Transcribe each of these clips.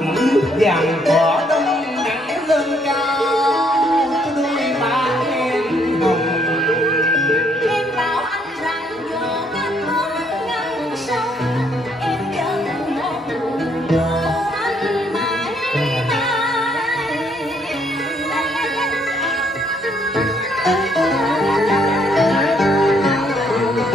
mặt vàng cỏ đông nắng dâng cao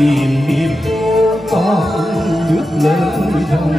niềm niềm yêu con nước lớn trong.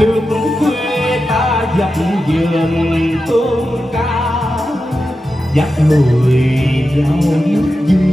Nước quê ta dập vườn tôn ca dắt lùi rau nước dưa.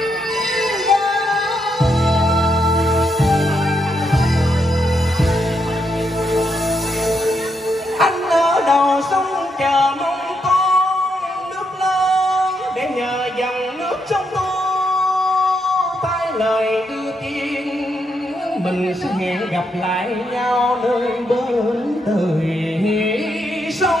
mình sẽ hẹn gặp lại nhau nơi bến đời sông.